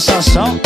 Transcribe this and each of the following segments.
sensação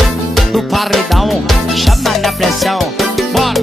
do paredão Chama na pressão Bora!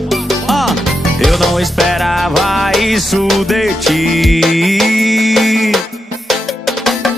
Ah. Eu não esperava isso de ti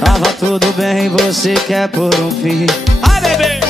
Tava tudo bem, você quer por um fim Ai, bebê!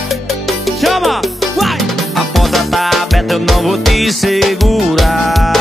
Chama! Vai! A porta tá aberta, eu não vou te segurar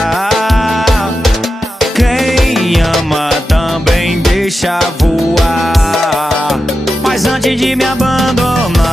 Quem ama também deixa voar Mas antes de me abandonar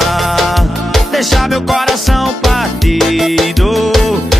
Deixar meu coração partido.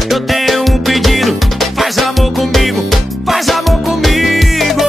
Eu tenho um pedido Faz amor comigo Faz amor comigo.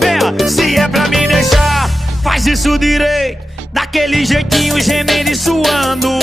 Venha, se é pra me deixar Faz isso direito Daquele jeitinho gemendo e suando.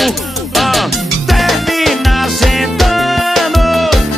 Ah, Termina sentando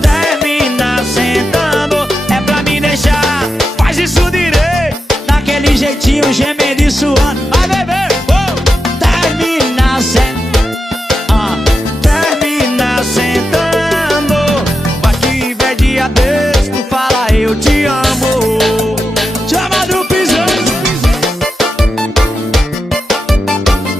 Termina sentando É pra me deixar Faz isso direito Daquele jeitinho gemendo e suando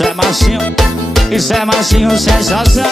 Isso é macio Isso é macio, sensação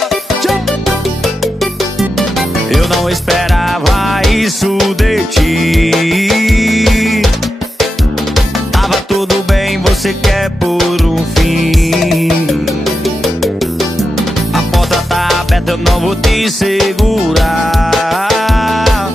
Eu não esperava isso de ti. Tava tudo bem, você quer por um fim. A porta tá aberta, eu não vou te segurar.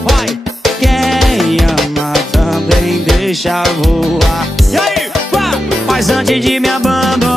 Vai! Quem ama também deixa voar. E aí! Mas antes de me abandonar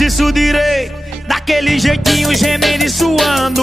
isso direito. Daquele jeitinho gemendo e suando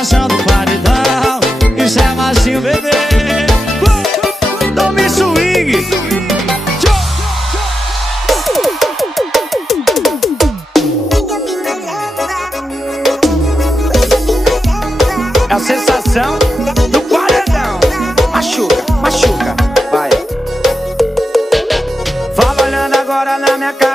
É a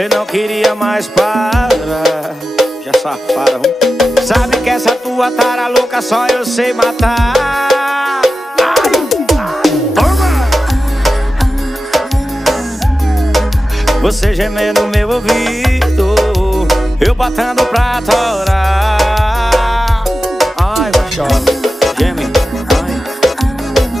você não queria mais parar. Já safada? Sabe que essa tua tara louca só eu sei matar. Toma! Você gemendo no meu ouvido Eu botando pra torar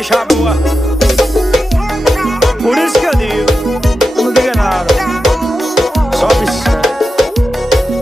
bicha boa Por isso que eu digo Não diga nada Só observa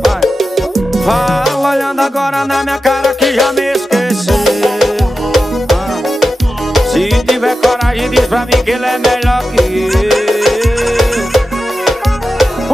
Vai. Fala olhando agora na minha cara que já me esqueceu. Se tiver coragem, diz pra mim que ele é melhor que eu.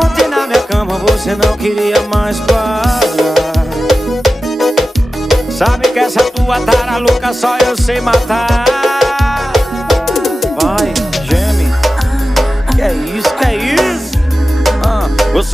Ontem na minha cama você não queria mais parar. Sabe que essa tua tara louca só eu sei matar.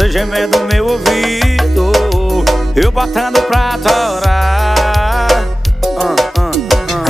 Você gemendo no meu ouvido Eu botando pra torar Ah, ah, ah.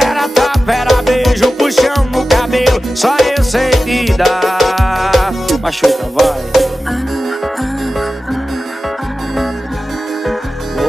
Era tapa, era beijo, puxão no cabelo Só eu sei te dar. Machuca, vai.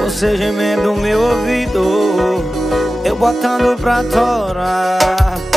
Você gemendo no meu ouvido Eu botando pra torar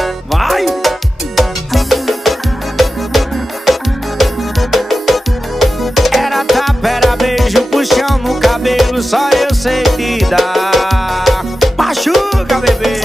só eu sei te dar. Machuca, bebê.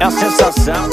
É a sensação.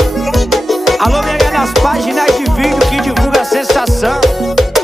Alô, minha nas páginas de vídeo que divulga a sensação.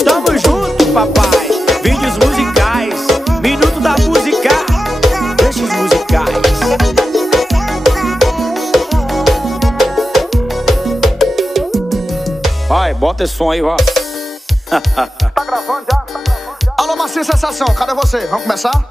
Tamo junto, papai. Vídeos musicais. Minuto da música. Deixa musicais. Vai, bota esse som aí, ó. Sensação, cadê você? Vamos começar?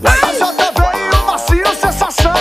Vai. A JV e o Macio Sensação.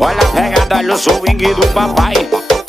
Olha a pegada, olha o swing do papai.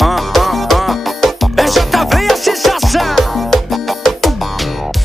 Ah, ah, ah. JV e a sensação.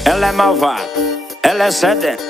Ela é malvada, ela é sedenta.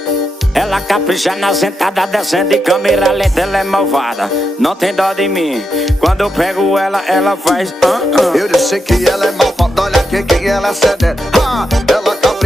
Ela capricha na sentada, descendo de câmera lenta, ela é malvada. Não tem dó de mim. Quando eu pego ela, ela faz. Uh, uh. Eu disse que ela é malvada, olha aqui que ela é sedenta. Ah,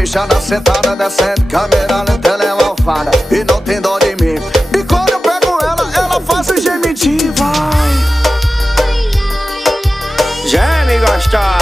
capricha na sentada, descendo câmera lenta, ela é malvada. E não tem dó de mim. E quando eu pego ela, ela faz o gemidinho, vai. Geme gostosa,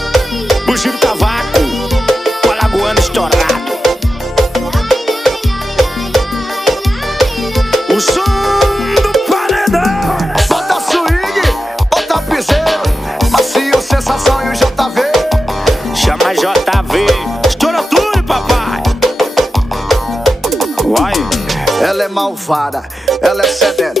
Ela é malvada, ela é sedenta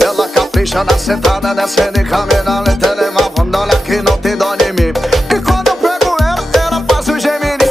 Ela capricha na sentada, descendo em câmera lenta Ela é malvada, olha que não tem dó de mim. E quando eu pego ela, ela faz o gemini.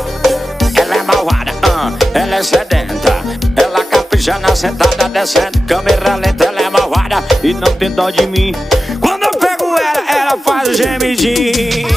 Ela é malvada, uh, ela é sedenta. Ela capricha na sentada, descendo Câmera lenta, ela é malvada E não tem dó de mim. Quando eu pego ela, ela faz o gemidinho.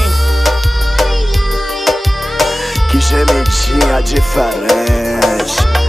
Que gemidinha diferente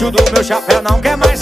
Tio do meu chapéu não quer mais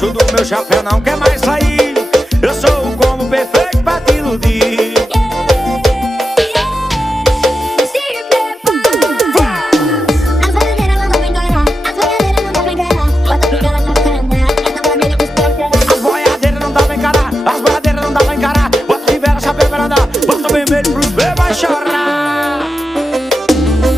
Tudo meu chapéu não quer mais sair.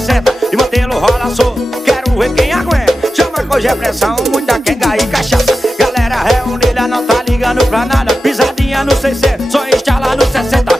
60 E mantê-lo rola, só quero ver quem aguenta. Chama que hoje é pressão, muita quenga e cachaça. Galera reunida, não tá ligando pra nada. Pisadinha no 600, só instala no 60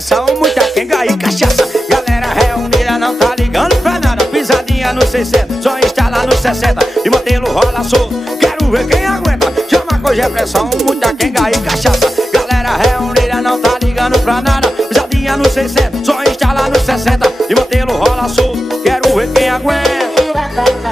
pressão muita quenga e cachaça. Galera reunida não tá ligando pra nada. Pisadinha no 60, só instalar no 60 E modelo rola sou quero ver quem aguenta. Chama que é pressão, muita quenga e cachaça. Galera reunida não tá ligando pra nada. Pisadinha no 60, só instalar no 60 E modelo rola sou quero ver quem aguenta.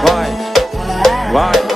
Vai, vai.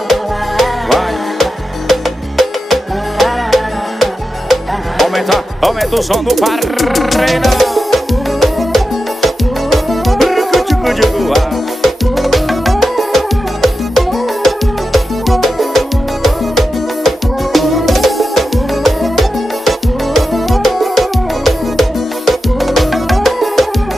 tu son tu parrena.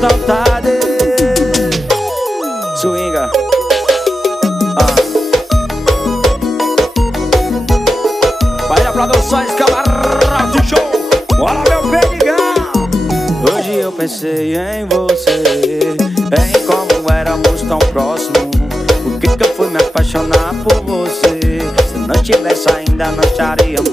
tanta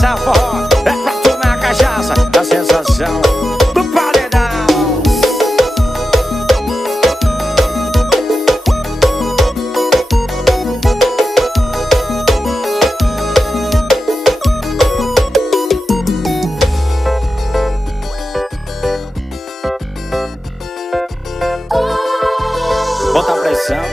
soltinha,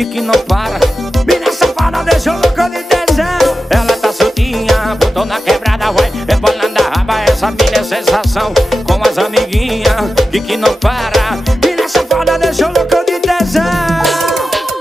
que que não para. Mina safada, deixou louco de tesão Ela tá soltinha, botou na quebrada Vai rebolando a raba, essa mina é sensação. Com as amiguinhas, que que não para. Mina safada, deixou louco de tesão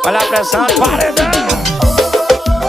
Olha a pressão, paredão.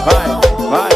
Vai, vai.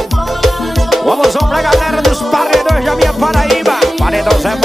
Vamos pra galera dos paredões da minha Paraíba. Paredão Zé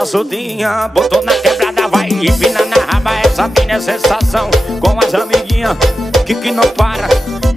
ela soltinha, botou na quebrada, vai empina na raba. Essa mina é sensação com as amiguinhas, que que não para.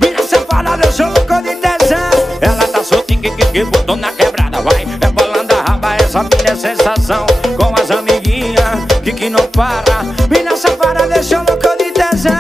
Mina separada, eu sou louco de tesão. Ela tá soltinha, que que que botou na quebrada, vai rebolando a raba. Essa mina é sensação com as amiguinhas, que que não para. Mina separada deixou louco de tesão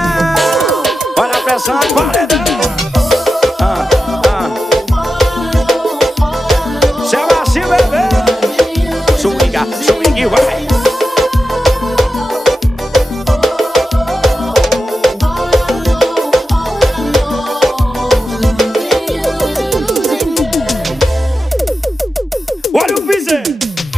Olha a pressão, paredão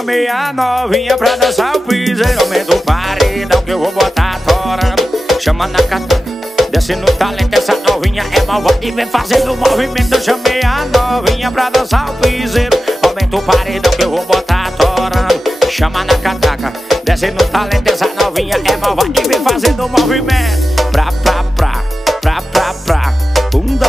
chamei a novinha pra dançar o piseiro Aumenta o paredão que eu vou botar torando. Chama na katana Desce no talento, essa novinha é malva E vem fazendo movimento. Eu chamei a novinha pra dançar o piseiro Aumenta o paredão que eu vou botar torando. Chama na cataca Desce no talento, essa novinha é malva E vem fazendo movimento. Pra, pra, pra, pra, pra, pra Bunda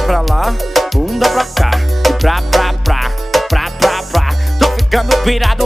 pra lá, bunda pra cá pra, pra, pra, pra, pra, pra Tô ficando pirado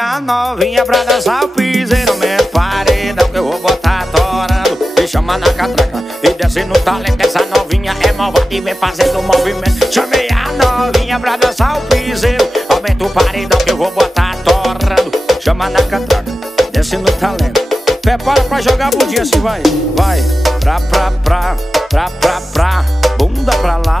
a novinha pra dançar o piseiro Meu paredão que eu vou botar torando Me chama na catraca e desce no talento Essa novinha é malva e vem fazendo movimento Chamei a novinha pra dançar o piseiro Aumenta o paredão que eu vou botar torando Chama na catraca, desce no talento Prepara pra jogar bundinha assim, vai. Vai. Pra, pra, pra, pra, pra, pra. Bunda pra lá,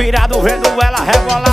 pirado vendo ela rebolar.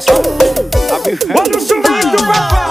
É pra arregaçar. Olha o do papai.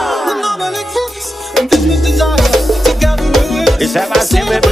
Isso é macio, bebê.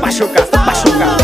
Machuca, machuca.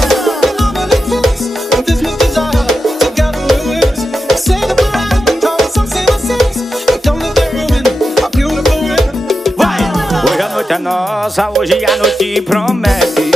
Vai! Hoje a noite é nossa, hoje a noite promete.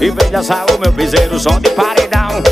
E vem dançar o meu piseiro, som de paredão.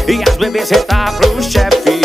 E as bebês sentar pro chefe.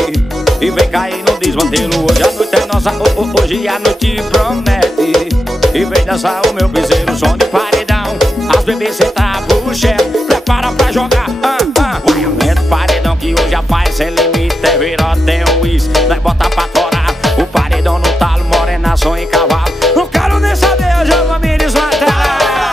E vem cair no desmantelo. Hoje a noite é nossa, hoje a noite promete. E vem dançar o meu piseiro, som de paredão. As bebês sentar pro chefe. Prepara pra jogar. Ah, ah. O paredão que hoje a paz sem limite. É virou, tem um is. Nós bota pra torar. O paredão no talo, morena, sonho em cavalo. Não quero nem saber, eu já vou me desmantelar.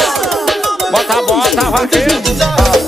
Bota, bota, vaqueiro.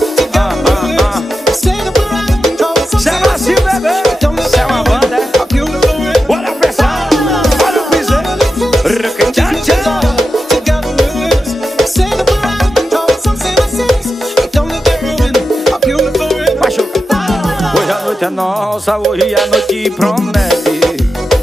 Nossa, hoje a noite promete.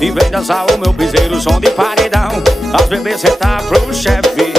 E vem dançar o meu piseiro, som de paredão. As bebês sentar pro chefe.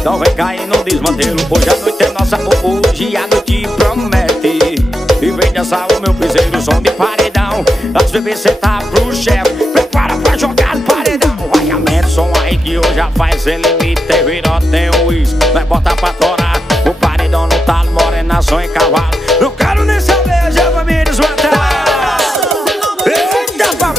Então vem cair no desmantelo. Hoje a noite é nossa, hoje a noite promete. E vem dançar o meu piseiro, som de paredão. As bebês sentar pro chefe. Prepara pra jogar paredão. Vai, o som aí que hoje a faz sem limite. Virou, tem um uísque. Vai botar pra torar. O paredão no talo, morena, sonho em cavalo.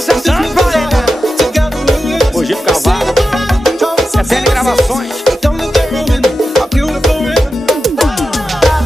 Sensação. Hoje do cavalo, é tele gravações.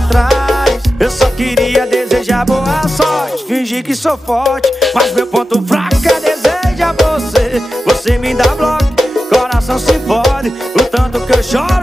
atrás. Eu só queria desejar boa sorte, fingir que sou forte. Mas meu ponto fraco é desejar você. Você me dá bloco, coração se fode. O tanto que eu choro,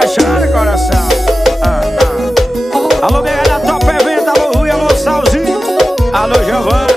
Se apaixona, coração. Ah, ah. Alô, galera, top evento. Alô, Rui, alô, Salzinho. Alô, Giovanni.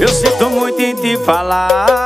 Eu sinto muito em te falar.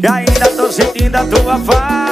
Que ainda tô sentindo a tua falta.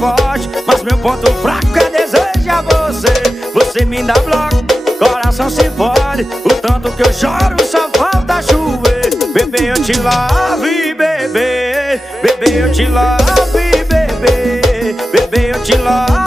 Forte, mas meu ponto fraco é desejar você. Você me dá bloco, coração se fode. O tanto que eu choro, só falta chover. Bebê, eu te love, bebê. Bebê, eu te love, bebê. Bebê, eu te love,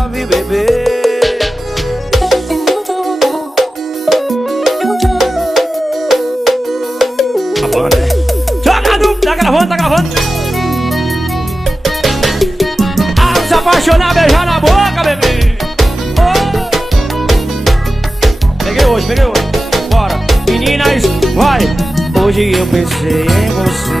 Hoje eu pensei em você.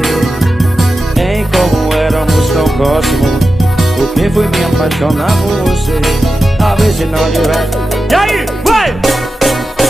Em como éramos tão próximos. Porque fui me apaixonar por você. Talvez se não. E aí, vai!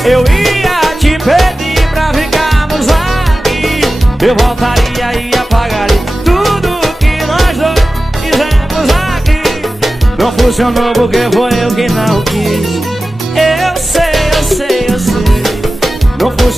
Eu ia te pedir pra ficarmos aqui. Eu voltaria e apagaria tudo que nós dois fizemos aqui Não funcionou porque foi eu que não quis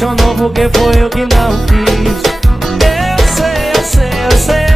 Não funcionou porque foi eu que não quis Eu sei, eu sei, eu sei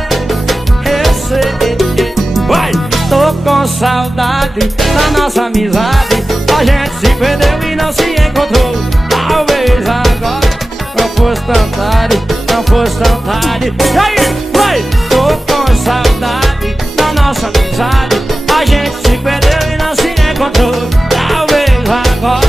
Eu sei Vai! Tô com saudade da nossa amizade A gente se perdeu e não se encontrou Talvez agora não fosse tão tarde Não fosse tão tarde E aí, vai! Tô com saudade da nossa amizade A gente se perdeu e não se encontrou Talvez agora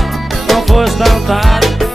não fosse tão tarde!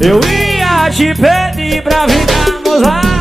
Eu ia te pedir pra ficarmos lá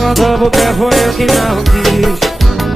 perguntou porque foi eu que não quis.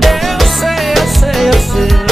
Eu sei, eu sei, eu sei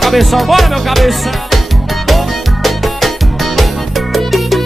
cabeção, bora meu cabeção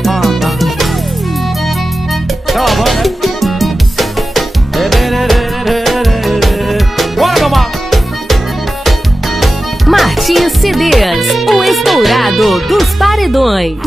ah, tá. Tchau, né? Martins CDs, o estourado dos paredões.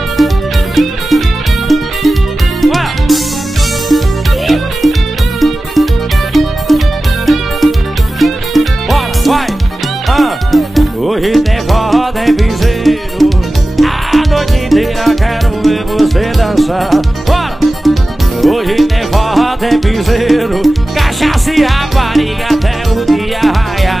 Piseiro Cachaça e rapariga até o dia raiar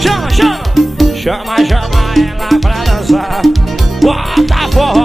Chama, chama, chama, chama ela pra dançar. Bota forró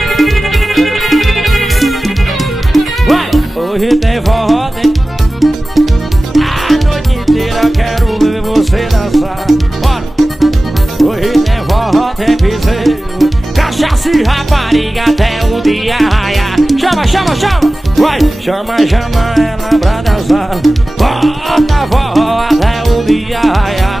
rapariga até o dia raiar Chama, chama, chama. Vai, chama, chama ela pra dançar. Bota forró até o dia raiar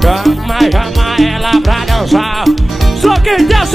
Chama, chama ela pra dançar. Só quem tá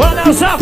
ruiva Vou dançar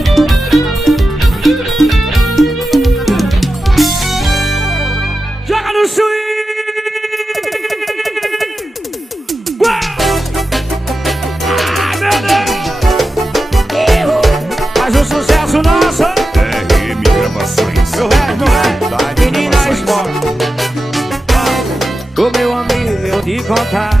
contar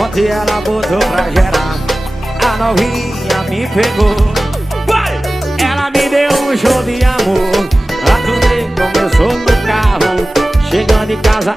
Ontem ela botou pra gerar. A novinha me pegou! Ela me deu um show de amor. A turnê começou no carro. Chegando em casa!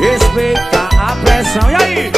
Respeita a pressão. E aí?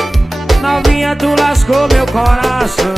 Novinha, tu lascou meu coração.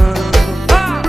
Ah,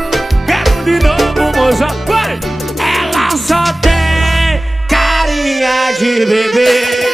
Quero de novo, moça! Ela só tem carinha de bebê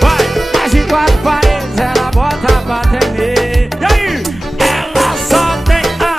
Vai! Mais de quatro paredes ela bota pra tremer. E aí? Ela só tem a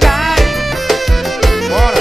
carne. Bora!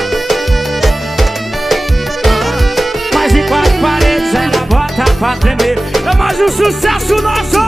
Mais de quatro paredes ela bota pra tremer. É mais um sucesso nosso!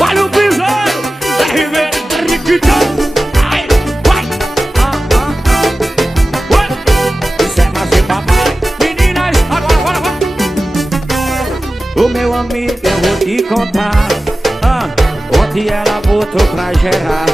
Olha o piseiro! RB Riquitão! Meu amigo eu vou te contar. Ah, Ontem ela botou pra gerar.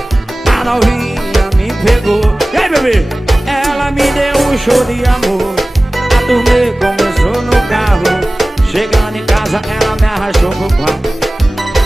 A novinha me pegou. E aí, bebê? Ela me deu um show de amor. A turnê começou no carro. Chegando em casa ela me arrastou pro quarto.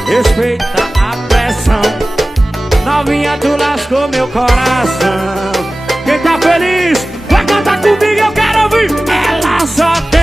Respeita a pressão. Novinha tu lascou meu coração. Quem tá feliz vai cantar comigo eu quero ouvir. Ela só tem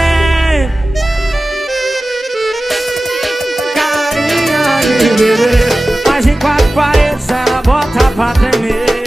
Mas em quatro paredes ela bota pra tremer.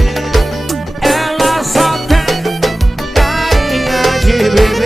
Ela só tem carinha de bebê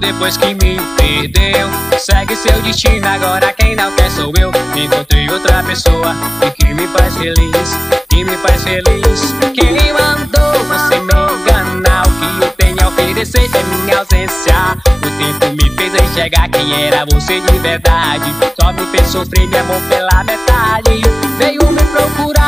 depois que me perdeu. Segue seu destino, agora quem não quer sou eu. Encontrei outra pessoa e que me faz feliz Que me faz feliz Quem mandou você me enganar. O que eu tenho a oferecer é minha ausência. O tempo me fez enxergar quem era você de verdade. Só me fez sofrer, me amou pela metade. Veio me procurar,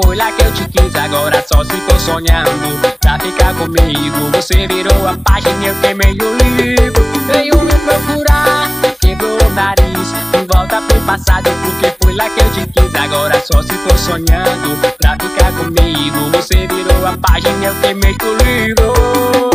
foi lá que eu te quis Agora só se tô sonhando. Pra ficar comigo Você virou a página, eu queimei o livro. Veio me procurar, quebrou o nariz E volta pro passado porque foi lá que eu te quis Agora só se tô sonhando. Pra ficar comigo Você virou a página, eu queimei o livro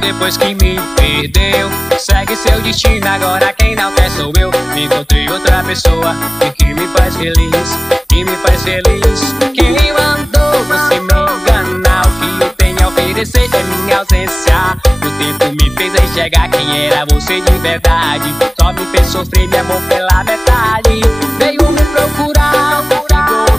depois que me perdeu. Segue seu destino, agora quem não quer sou eu. Encontrei outra pessoa e que me faz feliz Que me faz feliz. Quem mandou você me enganar? O que eu tenho a oferecer é minha ausência? O tempo me fez enxergar quem era você de verdade. Só me fez sofrer, me amou pela metade. Veio me procurar, ficou o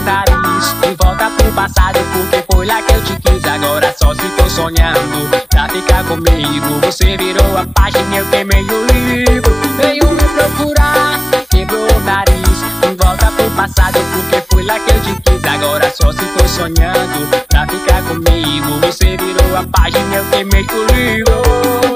nariz. E volta pro passado porque foi lá que eu te quis. Agora só se tô sonhando pra ficar comigo. Você virou a página, eu queimei o livro. Veio me procurar, quebrou o nariz. E volta pro passado porque foi lá que eu te quis. Agora só se tô sonhando pra ficar comigo. Você virou a página, eu queimei o livro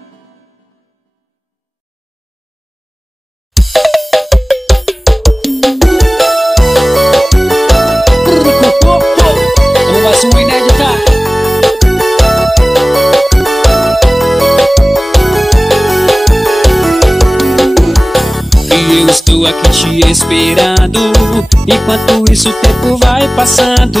Isso o tempo vai passando,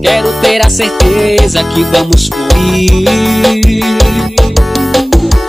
quero ter a certeza que vamos fluir.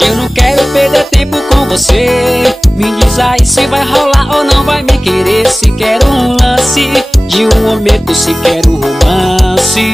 Eu não quero perder tempo com você. Me diz aí se vai rolar ou não vai me querer. Se quero um lance de um momento, se quero um romance.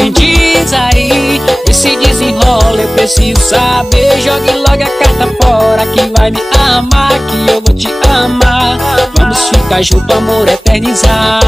Me diz aí, e se desenrola, eu preciso saber. Jogue logo a carta fora que vai me amar, que eu vou te amar. Vamos ficar junto, amor eternizar.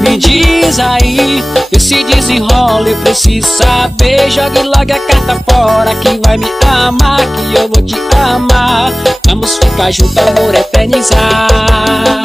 Me diz aí, e se desenrola, eu preciso saber. Jogue logo a carta fora que vai me amar, que eu vou te amar. Vamos ficar junto, amor eternizar.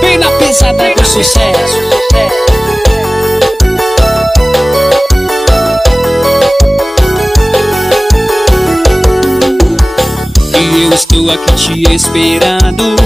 Vem na pisada do sucesso. Aqui te esperando.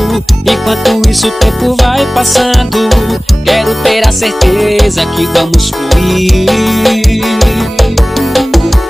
Enquanto isso o tempo vai passando, quero ter a certeza que vamos fluir.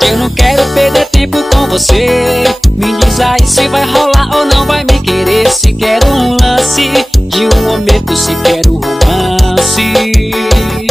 Eu não quero perder tempo com você. Me diz aí se vai rolar ou não vai me querer. Se quero um lance de um momento, se quero um romance.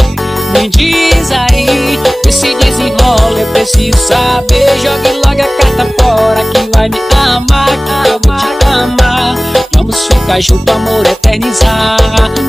Me diz aí, e se desenrola, eu preciso saber. Jogue logo a carta fora que vai me amar, que eu vou te amar. Vamos ficar junto, amor eternizar.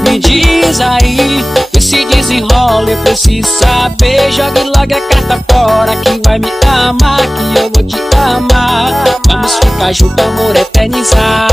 Me diz aí, e se desenrola, eu preciso saber. Jogue logo a carta fora que vai me amar, que eu vou te amar. Vamos ficar junto, amor eternizar.